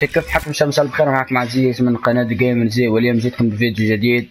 كيف حكم شمس بخير معكم عزيز من قناة جيمر زي واليوم جيتكم بفيديو جديد.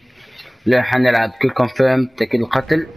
حنلعب kill confirmed تأكيد القتل.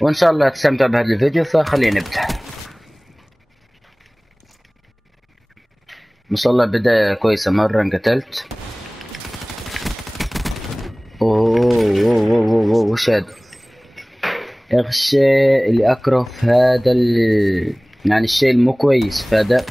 وإن شاء الله تستمتعوا بهذا الفيديو فخلينا نبدأ. ما شاء الله بداية كويسة مرة انقتلت. أوه أوه أوه أوه أوه وش هذا؟ الشيء اللي أكره في هذا ال... يعني الشيء المو كويس في هذا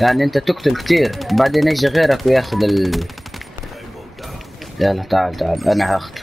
يعني أنت تقتل كتير. بعدين يجي غيرك وياخذ ال يلا تعال تعال. أنا هاخده.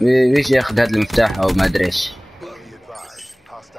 ويجي ياخذ هذا المفتاح أو ما أدري إيش.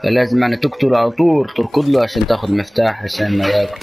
لازم يعني تقتل على طول تركض له عشان تاخذ المفتاح عشان ما ياكل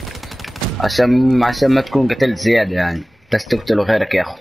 عشان عشان ما تكون قتلت زيادة يعني. بس تقتل وغيرك ياخذ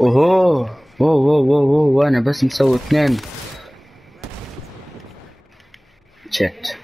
اوه اوه اوه اوه اوه أنا بس مسوي اثنين. شت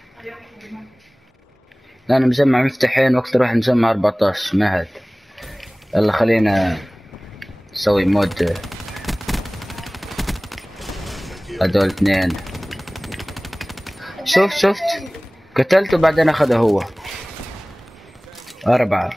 لا أنا مجمع مفتاحين وأكثر واحد مجمع 14 ما هذا يلا خلينا نسوي مود. هذول اثنين. شوف شفت؟ قتلته بعدين أخذه هو. أربعة.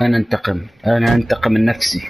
أنا أنتقم. أنا أنتقم من نفسي.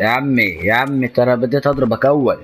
يا عمي يا عمي ترى بديت أضربك أول.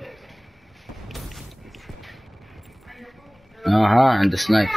أها عند سنايبر.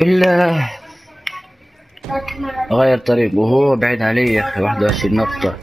إلا غير طريق. وهو بعيد علي يا واحد وعشرين نقطة.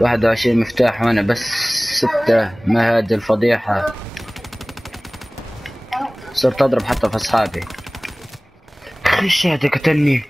واحد وعشرين مفتاح وأنا بس ستة ما هذه الفضيحة. صرت أضرب حتى في أصحابي. إيش هذا قتلني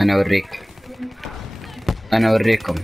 أنا أوريك. أنا أوريكم.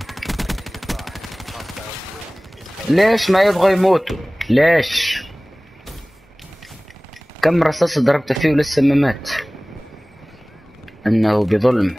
ليش ما يبغى يموتوا ليش؟ كم رصاصة ضربت فيه ولسه ما مات؟ إنه بظلم.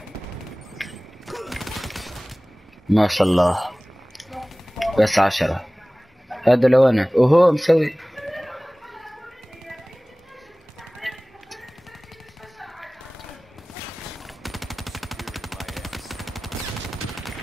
ما شاء الله. بس عشرة. هذا لو أنا وهو مسوي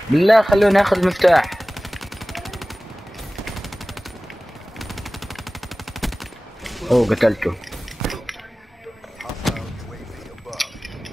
بالله خلوني اخذ المفتاح أوه قتلته.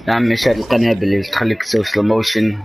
يا عمي شاد القنابل اللي تخليك تسوي سلو موشن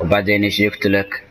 وبعدين يجي يقتلك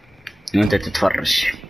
وانت تتفرج.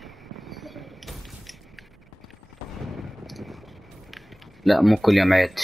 لا مو كل يوم عيد.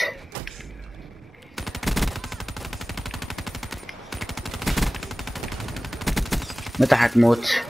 متى حتموت؟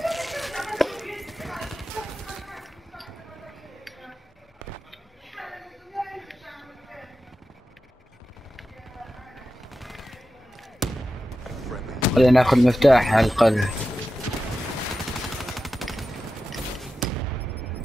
خلينا ناخذ مفتاح على القلب.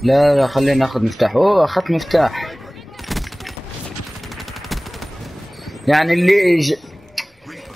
لا لا خلينا ناخذ مفتاح. أوه أخذت مفتاح. يعني اللي ج...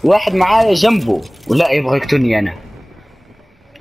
واحد معايا جنبه ولا يبغى يقتلني أنا.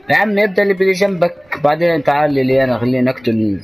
يا عم يبدا اللي بيجي جنبك بعدين تعال لي أنا خليني أقتل.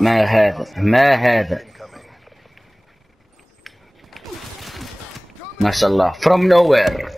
ما هذا؟ ما هذا؟ ما شاء الله. From nowhere.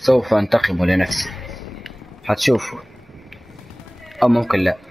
سوف أنتقم لنفسي. حتشوفوا أو ممكن لا.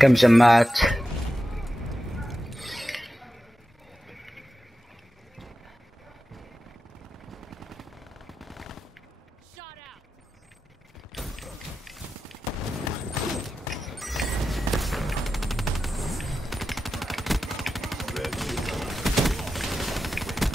كم جمعت؟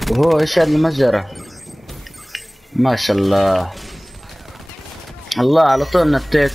وهو إيش هذه المجزرة ما شاء الله. الله على طول نطيت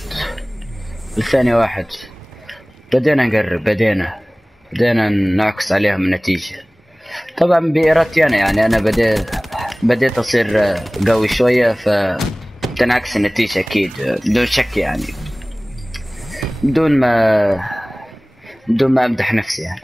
الثاني واحد. بدينا نقرب بدينا بدينا نعكس عليهم النتيجة طبعا بإرادتي أنا يعني أنا بديت بديت أصير قوي شوية ف تنعكس النتيجة أكيد بدون شك يعني. بدون ما بدون ما أمدح نفسي يعني.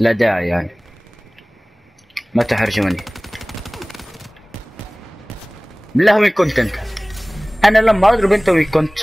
لا داعي يعني. ما تحرجوني. بالله وين كنت أنت. أنا لما أضرب أنت وين كنت.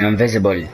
invisible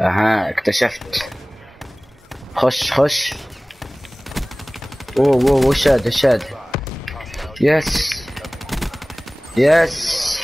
أها اكتشفت. خش خش. اوه اوه وش هذا وش هذا yes yes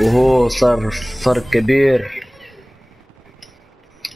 وهو صار فرق كبير.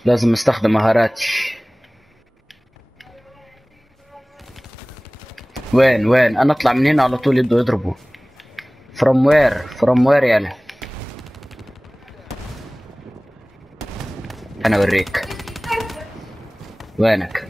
لازم استخدم مهاراتي. وين وين؟ أنا أطلع من هنا على طول يبدوا يضربوا. from where from where يالا أنا أوريك. وينك؟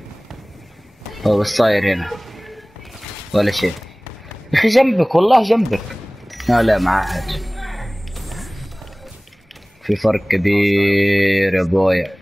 هو بس صاير هنا. ولا شيء. يا أخي جنبك والله جنبك. لا لا معاهد في فرق كبير يا بويا.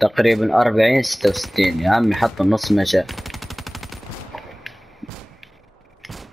تقريبا أربعين ستة وستين. يا عمي حط النص ما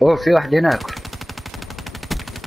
أوه في واحد هناك.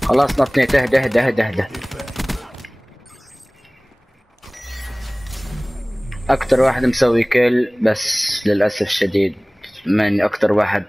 خلاص نطنيت اهدى اهدى اهدى اهدى أكتر واحد مسوي كل بس للأسف الشديد من أكتر واحد.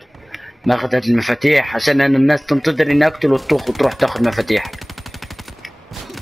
ما أخذت المفاتيح عشان أنا الناس تنتظر إني أقتل وتطوخ وتروح تاخذ مفاتيح.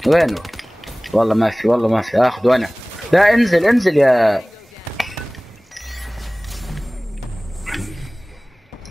وينه والله ما في والله ما في. آخذ وأنا. لا انزل انزل يا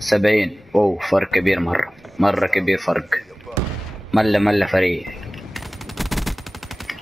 سبعين. أوه فرق كبير مرة مرة كبير فرق. ملا ملا فريق.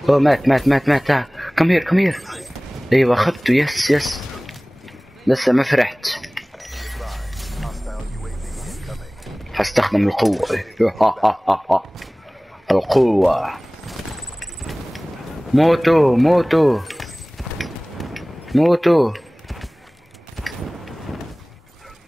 أوه مات مات مات مات. come here come here. أيوه أخذته. yes yes. لسه ما فرحت. هستخدم القوة. القوة. موتوا موتوا موتوا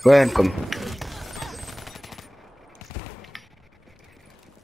وينكم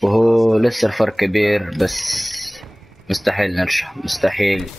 وهو لسه الفرق كبير بس مستحيل نرجع مستحيل.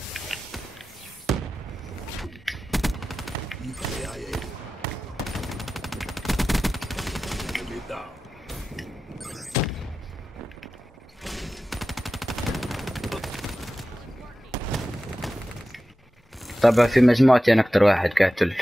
طبعا في مجموعتي أنا أكتر واحد قاتل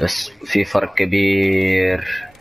بس في فرق كبير.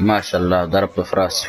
ما شاء الله ضربته في راسه.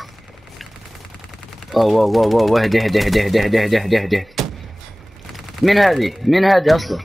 أوه أوه أوه أوه اهدي اهدي اهدي اهدي اهدي اهدي اهدي اهدي مين هذه؟ مين هذه أصلا؟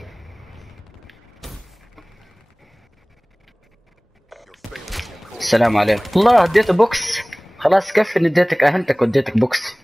السلام عليكم. الله اديته بوكس. خلاص كفي إني اديتك أهنتك واديتك بوكس.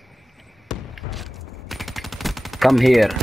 come here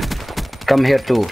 come here too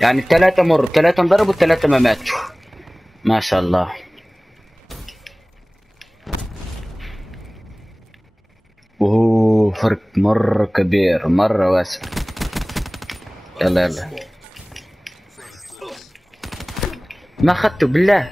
يعني الثلاثة مروا الثلاثة انضربوا الثلاثة ما ماتوا. ما شاء الله اوه فرق مرة كبير مرة واسع. يلا يلا. ما أخذته؟ بالله.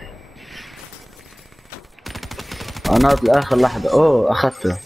أنا لاخر لحظة. أوه أخذته.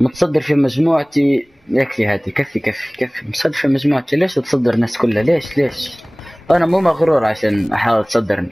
متصدر في مجموعتي. يكفي هاتي كفي كفي كفي. متصدر في مجموعتي. ليش تصدر الناس كلها؟ ليش ليش؟ أنا مو مغرور عشان أحاول اتصدر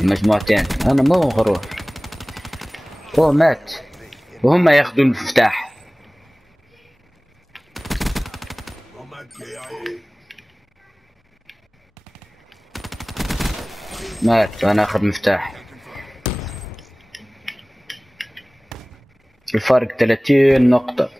المجموعتين أنا مو مغرور هو مات. وهم ياخذون المفتاح. مات. وأنا أخذ مفتاح. الفرق 30 نقطة.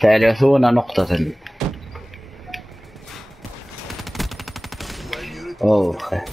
30 نقطة. أوه.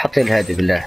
كيف حطيت هذه بالله.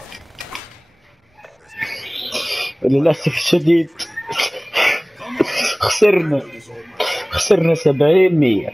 للأسف الشديد خسرنا خسرنا سبعين مية.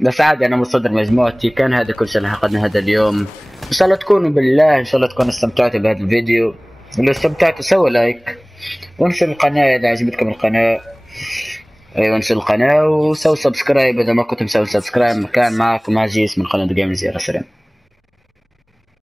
بس عادي أنا مصدر مجموعتي. كان هذا كل شيء حقنا هذا اليوم. إن شاء الله تكونوا بالله إن شاء الله تكونوا استمتعتوا بهذا الفيديو. ولو استمتعتوا سووا like. وانشروا القناة إذا عجبتكم القناة. أيوه انشروا القناة وسووا subscribe. إذا ما كنتم مسوي subscribe كان معكم عزيز من قناة جيمز يا سلام